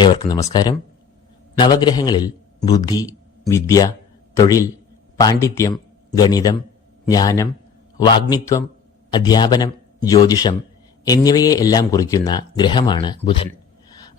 ഏവർക്കും നമസ്കാരം. നവഗ്രഹങ്ങളിൽ ബുദ്ധി വിദ്യ തൊഴിൽ പാണ്ഡിത്യം ഗണിതം ജ്ഞാനം വാഗ്മിത്വം അധ്യാപനം ജ്യോതിഷം എന്നിവയെ എല്ലാം കുറിക്കുന്ന ഗ്രഹമാണ് ബുധൻ.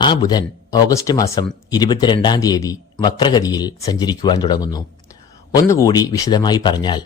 ആ ബുധൻ ഓഗസ്റ്റ് മാസം ഇരുപത്തിരണ്ടാം തീയതി വക്രഗതിയിൽ സഞ്ചരിക്കുവാൻ തുടങ്ങുന്നു. ഒന്നുകൂടി വിശദമായി പറഞ്ഞാൽ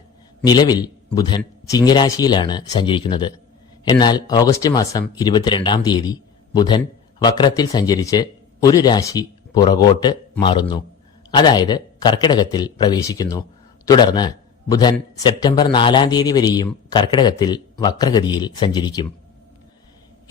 നിലവിൽ ബുധൻ ചിങ്ങരാശിയിലാണ് സഞ്ചരിക്കുന്നത്. എന്നാൽ ഓഗസ്റ്റ് മാസം ഇരുപത്തിരണ്ടാം തീയതി ബുധൻ വക്രത്തിൽ സഞ്ചരിച്ച് ഒരു രാശി പുറകോട്ട് മാറുന്നു. അതായത് കർക്കിടകത്തിൽ പ്രവേശിക്കുന്നു. തുടർന്ന് ബുധൻ സെപ്റ്റംബർ നാലാം തീയതി വരെയും കർക്കിടകത്തിൽ വക്രഗതിയിൽ സഞ്ചരിക്കും.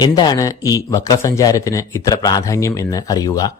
എന്താണ് ഈ വക്രസഞ്ചാരത്തിന് ഇത്ര പ്രാധാന്യം എന്ന് അറിയുക?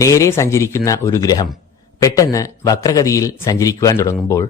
നേരെ സഞ്ചരിക്കുന്ന ഒരു ഗ്രഹം പെട്ടെന്ന് വക്രഗതിയിൽ സഞ്ചരിക്കുവാൻ തുടങ്ങുമ്പോൾ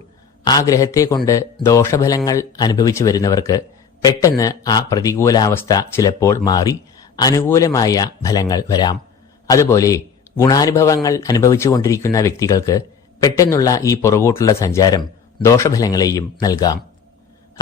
ആ ഗ്രഹത്തെ കൊണ്ട് ദോഷഫലങ്ങൾ അനുഭവിച്ചു വരുന്നവർക്ക് പെട്ടെന്ന് ആ പ്രതികൂലാവസ്ഥ ചിലപ്പോൾ മാറി അനുകൂലമായ ഫലങ്ങൾ വരാം. അതുപോലെ ഗുണാനുഭവങ്ങൾ അനുഭവിച്ചുകൊണ്ടിരിക്കുന്ന വ്യക്തികൾക്ക് പെട്ടെന്നുള്ള ഈ പുറകോട്ടുള്ള സഞ്ചാരം ദോഷഫലങ്ങളെയും നൽകാം.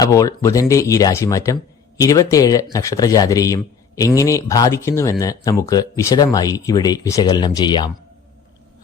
അപ്പോൾ ബുധന്റെ ഈ രാശിമാറ്റം ഇരുപത്തിയേഴ് നക്ഷത്രജാതിരെയും എങ്ങനെ ബാധിക്കുന്നുവെന്ന് നമുക്ക് വിശദമായി ഇവിടെ വിശകലനം ചെയ്യാം.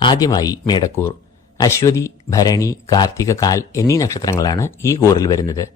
ആദ്യമായി മേടക്കൂർ അശ്വതി ഭരണി കാർത്തിക കാൽ എന്നീ നക്ഷത്രങ്ങളാണ് ഈ കൂറിൽ വരുന്നത്.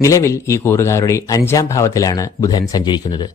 നിലവിൽ ഈ കൂറുകാരുടെ അഞ്ചാം ഭാവത്തിലാണ് ബുധൻ സഞ്ചരിക്കുന്നത്.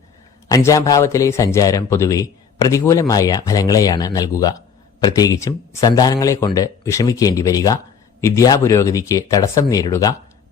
അഞ്ചാം ഭാവത്തിലെ സഞ്ചാരം പൊതുവെ പ്രതികൂലമായ ഫലങ്ങളെയാണ് നൽകുക. പ്രത്യേകിച്ചും സന്താനങ്ങളെ കൊണ്ട് വിഷമിക്കേണ്ടി വരിക വിദ്യാപുരോഗതിക്ക് തടസ്സം നേരിടുക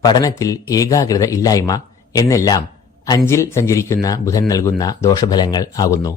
പഠനത്തിൽ ഏകാഗ്രത ഇല്ലായ്മ എന്നെല്ലാം അഞ്ചിൽ സഞ്ചരിക്കുന്ന ബുധൻ നൽകുന്ന ദോഷഫലങ്ങൾ ആകുന്നു.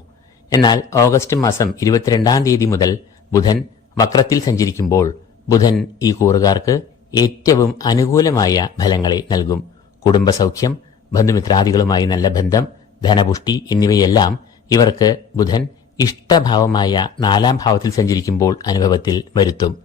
എന്നാൽ ഓഗസ്റ്റ് മാസം ഇരുപത്തിരണ്ടാം തീയതി മുതൽ ബുധൻ വക്രത്തിൽ സഞ്ചരിക്കുമ്പോൾ ബുധൻ ഈ കൂറുകാർക്ക് ഏറ്റവും അനുകൂലമായ ഫലങ്ങളെ നൽകും. കുടുംബസൗഖ്യം ബന്ധുമിത്രാദികളുമായി നല്ല ബന്ധം ധനപുഷ്ടി എന്നിവയെല്ലാം ഇവർക്ക് ബുധൻ ഇഷ്ടഭാവമായ നാലാം ഭാവത്തിൽ സഞ്ചരിക്കുമ്പോൾ അനുഭവത്തിൽ വരുത്തും.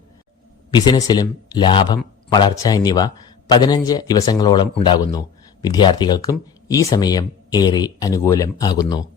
ബിസിനസ്സിലും ലാഭം വളർച്ച എന്നിവ പതിനഞ്ച് ദിവസങ്ങളോളം ഉണ്ടാകുന്നു. വിദ്യാർത്ഥികൾക്കും ഈ സമയം ഏറെ അനുകൂലം ആകുന്നു.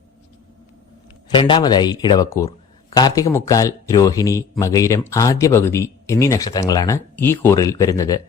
രണ്ടാമതായി ഇടവക്കൂർ. കാർത്തിക മുക്കാൽ രോഹിണി മകൈരം ആദ്യ പകുതി എന്നീ നക്ഷത്രങ്ങളാണ് ഈ കൂറിൽ വരുന്നത്.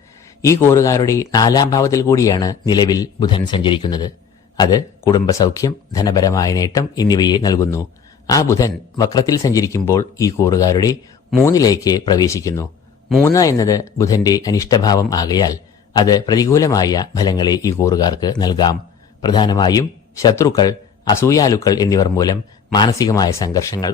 ഈ കൂറുകാരുടെ നാലാം ഭാവത്തിൽ കൂടിയാണ് നിലവിൽ ബുധൻ സഞ്ചരിക്കുന്നത്. അത് കുടുംബസൗഖ്യം ധനപരമായ നേട്ടം എന്നിവയെ നൽകുന്നു. ആ ബുധൻ വക്രത്തിൽ സഞ്ചരിക്കുമ്പോൾ ഈ കൂറുകാരുടെ മൂന്നിലേക്ക് പ്രവേശിക്കുന്നു. മൂന്ന് എന്നത് ബുധന്റെ അനിഷ്ടഭാവം ആകയാൽ അത് പ്രതികൂലമായ ഫലങ്ങളെ ഈ കൂറുകാർക്ക് നൽകാം. പ്രധാനമായും ശത്രുക്കൾ അസൂയാലുക്കൾ എന്നിവർ മൂലം മാനസികമായ സംഘർഷങ്ങൾ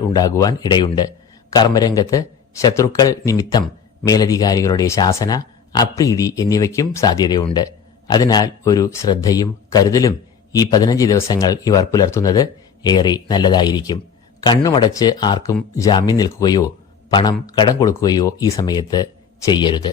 ഉണ്ടാകുവാൻ ഇടയുണ്ട്. കർമ്മരംഗത്ത് ശത്രുക്കൾ നിമിത്തം മേലധികാരികളുടെ ശാസന അപ്രീതി എന്നിവയ്ക്കും സാധ്യതയുണ്ട്. അതിനാൽ ഒരു ശ്രദ്ധയും കരുതലും ഈ പതിനഞ്ച് ദിവസങ്ങൾ ഇവർ പുലർത്തുന്നത് ഏറെ നല്ലതായിരിക്കും. കണ്ണുമടച്ച് ആർക്കും ജാമ്യം നിൽക്കുകയോ പണം കടം കൊടുക്കുകയോ ഈ സമയത്ത് ചെയ്യരുത്.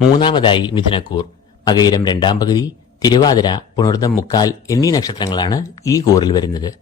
മൂന്നാമതായി മിഥുനക്കൂർ. മകയിരം രണ്ടാം പകുതി തിരുവാതിര പുണർദം മുക്കാൽ എന്നീ നക്ഷത്രങ്ങളാണ് ഈ കൂറിൽ വരുന്നത്.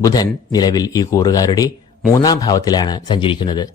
ബുധൻ നിലവിൽ ഈ കൂറുകാരുടെ മൂന്നാം ഭാവത്തിലാണ് സഞ്ചരിക്കുന്നത്.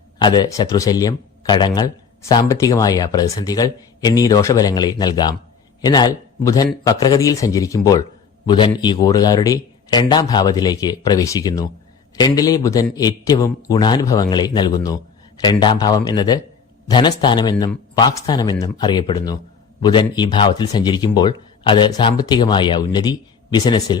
അത് ശത്രുശല്യം കടങ്ങൾ സാമ്പത്തികമായ പ്രതിസന്ധികൾ എന്നീ ദോഷബലങ്ങളെ നൽകാം. എന്നാൽ ബുധൻ വക്രഗതിയിൽ സഞ്ചരിക്കുമ്പോൾ ബുധൻ ഈ കൂറുകാരുടെ രണ്ടാം ഭാവത്തിലേക്ക് പ്രവേശിക്കുന്നു. രണ്ടിലെ ബുധൻ ഏറ്റവും ഗുണാനുഭവങ്ങളെ നൽകുന്നു. രണ്ടാം ഭാവം എന്നത് ധനസ്ഥാനമെന്നും വാക്സ്ഥാനമെന്നും അറിയപ്പെടുന്നു. ബുധൻ ഈ ഭാവത്തിൽ സഞ്ചരിക്കുമ്പോൾ അത് സാമ്പത്തികമായ ഉന്നതി ബിസിനസ്സിൽ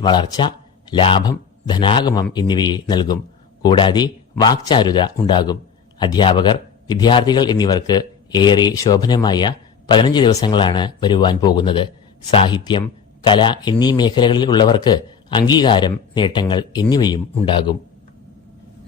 വളർച്ച ലാഭം ധനാഗമം എന്നിവയെ നൽകും. കൂടാതെ വാക്ചാരുത ഉണ്ടാകും. അധ്യാപകർ വിദ്യാർത്ഥികൾ എന്നിവർക്ക് ഏറെ ശോഭനമായ പതിനഞ്ച് ദിവസങ്ങളാണ് വരുവാൻ പോകുന്നത്. സാഹിത്യം കല എന്നീ മേഖലകളിൽ ഉള്ളവർക്ക് അംഗീകാരം നേട്ടങ്ങൾ എന്നിവയും ഉണ്ടാകും.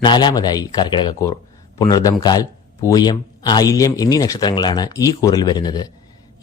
നാലാമതായി കർക്കിടകക്കൂർ. പുണർദം കാൽ പൂയം ആയില്യം എന്നീ നക്ഷത്രങ്ങളാണ് ഈ കൂറിൽ വരുന്നത്.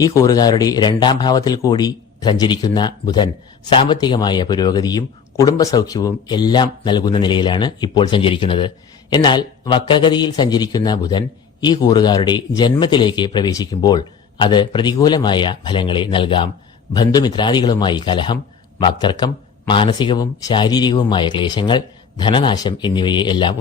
ഈ കൂറുകാരുടെ രണ്ടാം ഭാവത്തിൽ കൂടി സഞ്ചരിക്കുന്ന ബുധൻ സാമ്പത്തികമായ പുരോഗതിയും കുടുംബസൗഖ്യവും എല്ലാം നൽകുന്ന നിലയിലാണ് ഇപ്പോൾ സഞ്ചരിക്കുന്നത്. എന്നാൽ വക്രഗതിയിൽ സഞ്ചരിക്കുന്ന ബുധൻ ഈ കൂറുകാരുടെ ജന്മത്തിലേക്ക് പ്രവേശിക്കുമ്പോൾ അത് പ്രതികൂലമായ ഫലങ്ങളെ നൽകാം. ബന്ധുമിത്രാദികളുമായി കലഹം വാക്തർക്കം മാനസികവും ശാരീരികവുമായ ക്ലേശങ്ങൾ ധനനാശം എന്നിവയെ എല്ലാം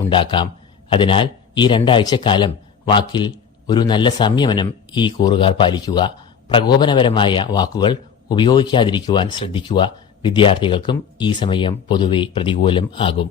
ഉണ്ടാക്കാം. അതിനാൽ ഈ രണ്ടാഴ്ചക്കാലം വാക്കിൽ ഒരു നല്ല സംയമനം ഈ കൂറുകാർ പാലിക്കുക. പ്രകോപനപരമായ വാക്കുകൾ ഉപയോഗിക്കാതിരിക്കുവാൻ ശ്രദ്ധിക്കുക. വിദ്യാർത്ഥികൾക്കും ഈ സമയം പൊതുവെ പ്രതികൂലം ആകും.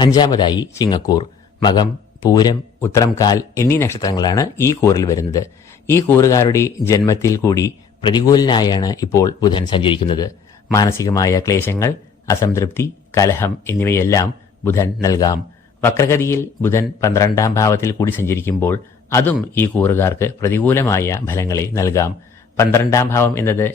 അഞ്ചാമതായി ചിങ്ങക്കൂർ. മകം പൂരം ഉത്രം എന്നീ നക്ഷത്രങ്ങളാണ് ഈ കൂറിൽ വരുന്നത്. ഈ കൂറുകാരുടെ ജന്മത്തിൽ കൂടി പ്രതികൂലനായാണ് ഇപ്പോൾ ബുധൻ സഞ്ചരിക്കുന്നത്. മാനസികമായ ക്ലേശങ്ങൾ അസംതൃപ്തി കലഹം എന്നിവയെല്ലാം ബുധൻ നൽകാം. വക്രഗതിയിൽ ബുധൻ പന്ത്രണ്ടാം ഭാവത്തിൽ കൂടി സഞ്ചരിക്കുമ്പോൾ അതും ഈ കൂറുകാർക്ക് പ്രതികൂലമായ ഫലങ്ങളെ നൽകാം. പന്ത്രണ്ടാം ഭാവം എന്നത്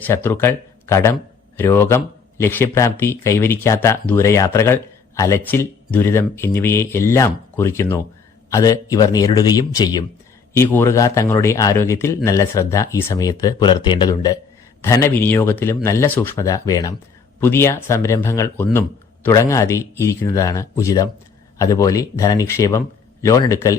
ശത്രുക്കൾ കടം രോഗം ലക്ഷ്യപ്രാപ്തി കൈവരിക്കാത്ത ദൂരയാത്രകൾ അലച്ചിൽ ദുരിതം എന്നിവയെ എല്ലാം കുറിക്കുന്നു. അത് ഇവർ നേരിടുകയും ചെയ്യും. ഈ കൂറുകാർ തങ്ങളുടെ ആരോഗ്യത്തിൽ നല്ല ശ്രദ്ധ ഈ സമയത്ത് പുലർത്തേണ്ടതുണ്ട്. ധനവിനിയോഗത്തിലും നല്ല സൂക്ഷ്മത വേണം. പുതിയ സംരംഭങ്ങൾ ഒന്നും തുടങ്ങാതെ ഇരിക്കുന്നതാണ് ഉചിതം. അതുപോലെ ധനനിക്ഷേപം ലോൺ എടുക്കൽ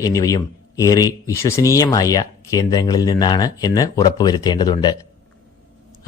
എന്നിവയും ഏറെ വിശ്വസനീയമായ കേന്ദ്രങ്ങളിൽ നിന്നാണ് എന്ന് ഉറപ്പുവരുത്തേണ്ടതുണ്ട്.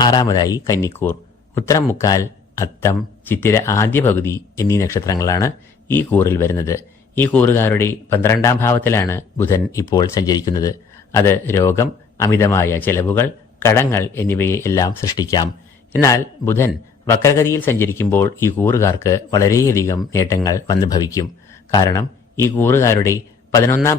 ആറാമതായി കന്നിക്കൂർ. ഉത്തരം മുക്കാൽ അത്തം ചിത്തിര ആദ്യ പകുതി എന്നീ നക്ഷത്രങ്ങളാണ് ഈ കൂറിൽ വരുന്നത്. ഈ കൂറുകാരുടെ പന്ത്രണ്ടാം ഭാവത്തിലാണ് ബുധൻ ഇപ്പോൾ സഞ്ചരിക്കുന്നത്. അത് രോഗം അമിതമായ ചെലവുകൾ കടങ്ങൾ എന്നിവയെ എല്ലാം സൃഷ്ടിക്കാം. എന്നാൽ ബുധൻ വക്രഗതിയിൽ സഞ്ചരിക്കുമ്പോൾ ഈ കൂറുകാർക്ക് വളരെയധികം നേട്ടങ്ങൾ വന്നു ഭവിക്കും. കാരണം ഈ കൂറുകാരുടെ പതിനൊന്നാം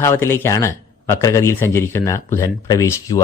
ഭാവത്തിലേക്കാണ് വക്രഗതിയിൽ സഞ്ചരിക്കുന്ന ബുധൻ പ്രവേശിക്കുക.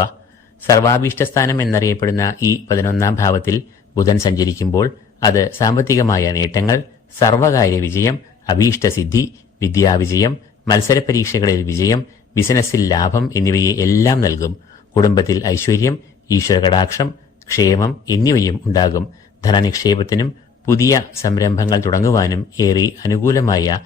സർവാഭീഷ്ടസ്ഥാനം എന്നറിയപ്പെടുന്ന ഈ പതിനൊന്നാം ഭാവത്തിൽ ബുധൻ സഞ്ചരിക്കുമ്പോൾ അത് സാമ്പത്തികമായ നേട്ടങ്ങൾ സർവകാര്യ വിജയം അഭീഷ്ടസിദ്ധി വിദ്യാവിജയം മത്സര പരീക്ഷകളിൽ വിജയം ബിസിനസ്സിൽ ലാഭം എന്നിവയെ എല്ലാം നൽകും. കുടുംബത്തിൽ ഐശ്വര്യം ഈശ്വര കടാക്ഷം ക്ഷേമം എന്നിവയും ഉണ്ടാകും. ധനനിക്ഷേപത്തിനും പുതിയ സംരംഭങ്ങൾ തുടങ്ങുവാനും ഏറെ അനുകൂലമായ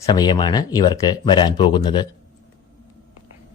സമയമാണ് ഇവർക്ക് വരാൻ പോകുന്നത്.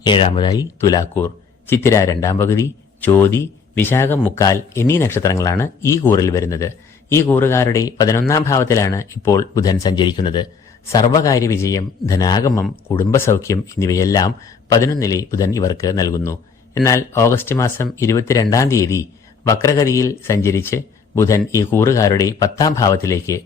ഏഴാമതായി തുലാക്കൂർ. ചിത്തിര രണ്ടാം പകുതി ചോതി വിശാഖം മുക്കാൽ എന്നീ നക്ഷത്രങ്ങളാണ് ഈ കൂറിൽ വരുന്നത്. ഈ കൂറുകാരുടെ പതിനൊന്നാം ഭാവത്തിലാണ് ഇപ്പോൾ ബുധൻ സഞ്ചരിക്കുന്നത്. സർവകാര്യ വിജയം ധനാഗമം കുടുംബസൗഖ്യം എന്നിവയെല്ലാം പതിനൊന്നിലെ ബുധൻ ഇവർക്ക് നൽകുന്നു. എന്നാൽ ഓഗസ്റ്റ് മാസം ഇരുപത്തിരണ്ടാം തീയതി വക്രഗതിയിൽ സഞ്ചരിച്ച് ബുധൻ ഈ കൂറുകാരുടെ പത്താം ഭാവത്തിലേക്ക്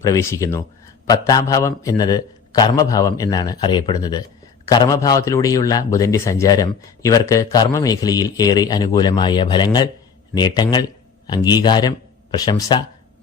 പ്രവേശിക്കുന്നു. പത്താം ഭാവം എന്നത് കർമ്മഭാവം എന്നാണ് അറിയപ്പെടുന്നത്. കർമ്മഭാവത്തിലൂടെയുള്ള ബുധന്റെ സഞ്ചാരം ഇവർക്ക് കർമ്മമേഖലയിൽ ഏറെ അനുകൂലമായ ഫലങ്ങൾ നേട്ടങ്ങൾ അംഗീകാരം പ്രശംസ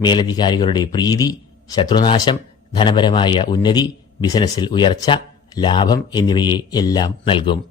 മേലധികാരികളുടെ പ്രീതി ശത്രുനാശം ധനപരമായ ഉന്നതി ബിസിനസ്സിൽ ഉയർച്ച ലാഭം എന്നിവയെ എല്ലാം നൽകും.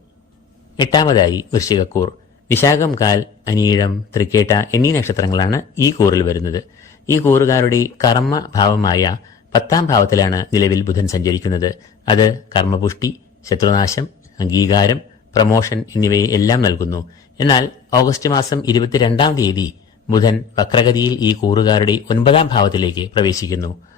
എട്ടാമതായി വൃശ്ചികക്കൂർ. വിശാഖം കാൽ അനീഴം തൃക്കേട്ട എന്നീ നക്ഷത്രങ്ങളാണ് ഈ കൂറിൽ വരുന്നത്. ഈ കൂറുകാരുടെ കർമ്മ ഭാവമായ പത്താം ഭാവത്തിലാണ് നിലവിൽ ബുധൻ സഞ്ചരിക്കുന്നത്. അത് കർമ്മപുഷ്ടി ശത്രുനാശം അംഗീകാരം പ്രമോഷൻ എന്നിവയെ എല്ലാം നൽകുന്നു. എന്നാൽ ഓഗസ്റ്റ് മാസം ഇരുപത്തിരണ്ടാം തീയതി ബുധൻ വക്രഗതിയിൽ ഈ കൂറുകാരുടെ ഒൻപതാം ഭാവത്തിലേക്ക് പ്രവേശിക്കുന്നു.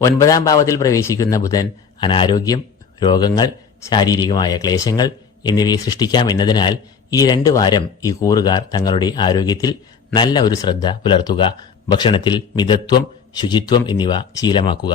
ഒൻപതാം ഭാവത്തിൽ പ്രവേശിക്കുന്ന ബുധൻ അനാരോഗ്യം രോഗങ്ങൾ ശാരീരികമായ ക്ലേശങ്ങൾ എന്നിവയെ സൃഷ്ടിക്കാമെന്നതിനാൽ ഈ രണ്ട് വാരം ഈ കൂറുകാർ തങ്ങളുടെ ആരോഗ്യത്തിൽ നല്ല ഒരു ശ്രദ്ധ പുലർത്തുക ഭക്ഷണത്തിൽ മിതത്വം ശുചിത്വം എന്നിവ ശീലമാക്കുക.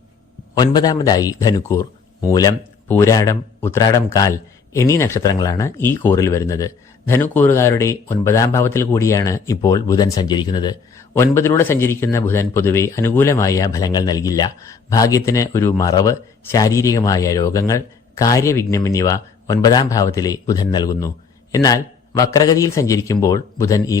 ഒൻപതാമതായി ധനുക്കൂർ മൂലം പൂരാടം ഉത്രാടം കാൽ എന്നീ നക്ഷത്രങ്ങളാണ് ഈ കൂറിൽ വരുന്നത്. ധനുക്കൂറുകാരുടെ ഒൻപതാം ഭാവത്തിൽ കൂടിയാണ് ഇപ്പോൾ ബുധൻ സഞ്ചരിക്കുന്നത്. ഒൻപതിലൂടെ സഞ്ചരിക്കുന്ന ബുധൻ പൊതുവെ അനുകൂലമായ ഫലങ്ങൾ നൽകില്ല. ഭാഗ്യത്തിന് ഒരു മറവ് ശാരീരികമായ രോഗങ്ങൾ കാര്യവിഘ്നം എന്നിവ ഒൻപതാം ഭാവത്തിലെ ബുധൻ നൽകുന്നു. എന്നാൽ വക്രഗതിയിൽ സഞ്ചരിക്കുമ്പോൾ ബുധൻ ഈ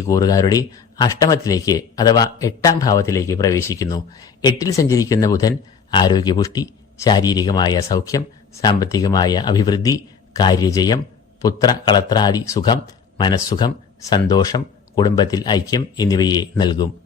കൂറുകാരുടെ അഷ്ടമത്തിലേക്ക് അഥവാ എട്ടാം ഭാവത്തിലേക്ക് പ്രവേശിക്കുന്നു. എട്ടിൽ സഞ്ചരിക്കുന്ന ബുധൻ ആരോഗ്യപുഷ്ടി ശാരീരികമായ സൗഖ്യം സാമ്പത്തികമായ അഭിവൃദ്ധി കാര്യജയം പുത്ര കളത്രാദി സുഖം മനസ്സുഖം സന്തോഷം കുടുംബത്തിൽ ഐക്യം എന്നിവയെ നൽകും.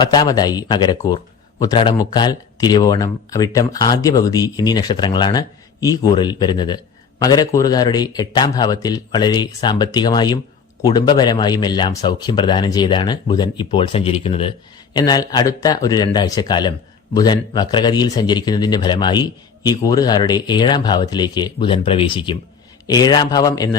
പത്താമതായി മകരക്കൂർ. ഉത്രാടം മുക്കാൽ തിരുവോണം അവിട്ടം ആദ്യ പകുതി എന്നീ നക്ഷത്രങ്ങളാണ് ഈ കൂറിൽ വരുന്നത്. മകരക്കൂറുകാരുടെ എട്ടാം ഭാവത്തിൽ വളരെ സാമ്പത്തികമായും കുടുംബപരമായും എല്ലാം സൗഖ്യം പ്രദാനം ചെയ്താണ് ബുധൻ ഇപ്പോൾ സഞ്ചരിക്കുന്നത്. എന്നാൽ അടുത്ത ഒരു രണ്ടാഴ്ചക്കാലം ബുധൻ വക്രഗതിയിൽ സഞ്ചരിക്കുന്നതിന്റെ ഫലമായി ഈ കൂറുകാരുടെ ഏഴാം ഭാവത്തിലേക്ക് ബുധൻ പ്രവേശിക്കും. ഏഴാം ഭാവം എന്ന്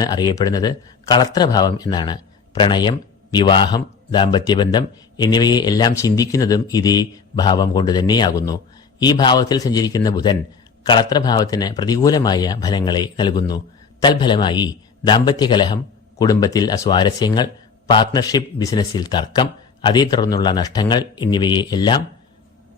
അറിയപ്പെടുന്നത് കളത്രഭാവം എന്നാണ്. പ്രണയം വിവാഹം ദാമ്പത്യബന്ധം എന്നിവയെ എല്ലാം ചിന്തിക്കുന്നതും ഇതേ ഭാവം കൊണ്ട് തന്നെയാകുന്നു. ഈ ഭാവത്തിൽ സഞ്ചരിക്കുന്ന ബുധൻ കളത്രഭാവത്തിന് പ്രതികൂലമായ ഫലങ്ങളെ നൽകുന്നു. തൽഫലമായി ദാമ്പത്യകലഹം കുടുംബത്തിൽ അസ്വാരസ്യങ്ങൾ പാർട്ട്ണർഷിപ്പ് ബിസിനസ്സിൽ തർക്കം അതേ തുടർന്നുള്ള നഷ്ടങ്ങൾ എന്നിവയെ എല്ലാം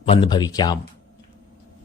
വന്നു ഭവിക്കാം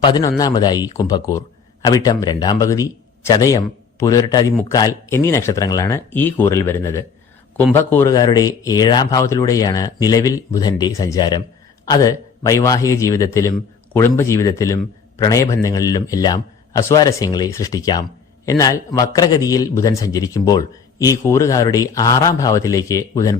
പതിനൊന്നാമതായി കുംഭക്കൂർ. അവിട്ടം രണ്ടാം പകുതി ചതയം പുലരട്ടാതി മുക്കാൽ എന്നീ നക്ഷത്രങ്ങളാണ് ഈ കൂറിൽ വരുന്നത്. കുംഭക്കൂറുകാരുടെ ഏഴാം ഭാവത്തിലൂടെയാണ് നിലവിൽ ബുധന്റെ സഞ്ചാരം. അത് വൈവാഹിക ജീവിതത്തിലും കുടുംബജീവിതത്തിലും പ്രണയബന്ധങ്ങളിലും എല്ലാം അസ്വാരസ്യങ്ങളെ സൃഷ്ടിക്കാം. എന്നാൽ വക്രഗതിയിൽ ബുധൻ സഞ്ചരിക്കുമ്പോൾ ഈ കൂറുകാരുടെ ആറാം ഭാവത്തിലേക്ക് ബുധൻ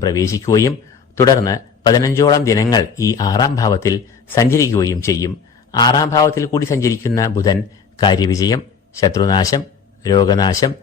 പ്രവേശിക്കുകയും തുടർന്ന് പതിനഞ്ചോളം ദിനങ്ങൾ ഈ ആറാം ഭാവത്തിൽ സഞ്ചരിക്കുകയും ചെയ്യും. ആറാം ഭാവത്തിൽ കൂടി സഞ്ചരിക്കുന്ന ബുധൻ കാര്യവിജയം ശത്രുനാശം രോഗനാശം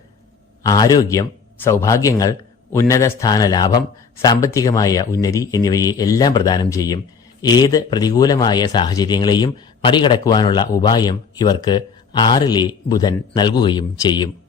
ആരോഗ്യം സൗഭാഗ്യങ്ങൾ ഉന്നത സ്ഥാന ലാഭം സാമ്പത്തികമായ ഉന്നതി എന്നിവയെ എല്ലാം പ്രദാനം ചെയ്യും. ഏത് പ്രതികൂലമായ സാഹചര്യങ്ങളെയും മറികടക്കുവാനുള്ള ഉപായം ഇവർക്ക് ആറിലെ ബുധൻ നൽകുകയും ചെയ്യും.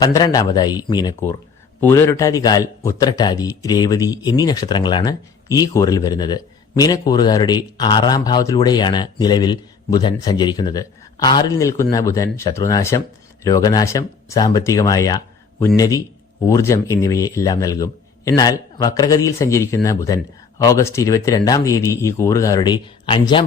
പന്ത്രണ്ടാമതായി മീനക്കൂർ. പൂരോരുട്ടാതികാൽ ഉത്രട്ടാതി രേവതി എന്നീ നക്ഷത്രങ്ങളാണ് ഈ കൂറിൽ വരുന്നത്. മീനക്കൂറുകാരുടെ ആറാം ഭാവത്തിലൂടെയാണ് നിലവിൽ ബുധൻ സഞ്ചരിക്കുന്നത്. ആറിൽ നിൽക്കുന്ന ബുധൻ ശത്രുനാശം രോഗനാശം സാമ്പത്തികമായ ഉന്നതി ഊർജം എന്നിവയെ എല്ലാം നൽകും. എന്നാൽ വക്രഗതിയിൽ സഞ്ചരിക്കുന്ന ബുധൻ ഓഗസ്റ്റ് ഇരുപത്തിരണ്ടാം തീയതി ഈ കൂറുകാരുടെ അഞ്ചാം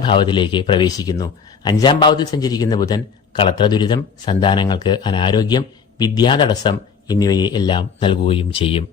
ഭാവത്തിലേക്ക് പ്രവേശിക്കുന്നു. അഞ്ചാം ഭാവത്തിൽ സഞ്ചരിക്കുന്ന ബുധൻ കളത്ര ദുരിതം സന്താനങ്ങൾക്ക് അനാരോഗ്യം വിദ്യാതടസ്സം എന്നിവയെ എല്ലാം നൽകുകയും ചെയ്യും.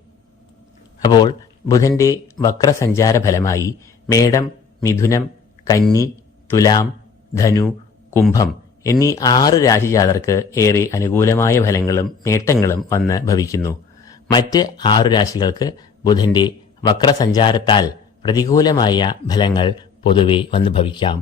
അപ്പോൾ ബുധന്റെ വക്രസഞ്ചാര ഫലമായി മേടം മിഥുനം കന്നി തുലാം ധനു കുംഭം എന്നീ ആറ് രാശിജാതർക്ക് ഏറെ അനുകൂലമായ ഫലങ്ങളും നേട്ടങ്ങളും വന്ന് ഭവിക്കുന്നു. മറ്റ് ആറു രാശികൾക്ക് ബുധന്റെ വക്രസഞ്ചാരത്താൽ പ്രതികൂലമായ ഫലങ്ങൾ പൊതുവെ വന്നു ഭവിക്കാം.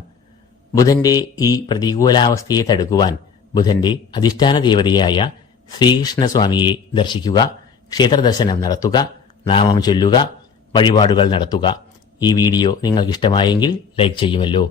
ബുധന്റെ ഈ പ്രതികൂലാവസ്ഥയെ തടുക്കുവാൻ ബുധന്റെ അധിഷ്ഠാന ദേവതയായ ശ്രീകൃഷ്ണസ്വാമിയെ ദർശിക്കുക ക്ഷേത്രദർശനം നടത്തുക നാമം ചൊല്ലുക വഴിപാടുകൾ നടത്തുക. ഈ വീഡിയോ നിങ്ങൾക്ക് ഇഷ്ടമായെങ്കിൽ ലൈക്ക് ചെയ്യുമല്ലോ.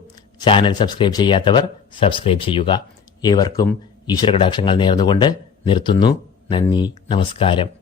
ചാനൽ സബ്സ്ക്രൈബ് ചെയ്യാത്തവർ സബ്സ്ക്രൈബ് ചെയ്യുക. ഏവർക്കും ഈശ്വര കടാക്ഷങ്ങൾ നേർന്നുകൊണ്ട് നിർത്തുന്നു. നന്ദി നമസ്കാരം.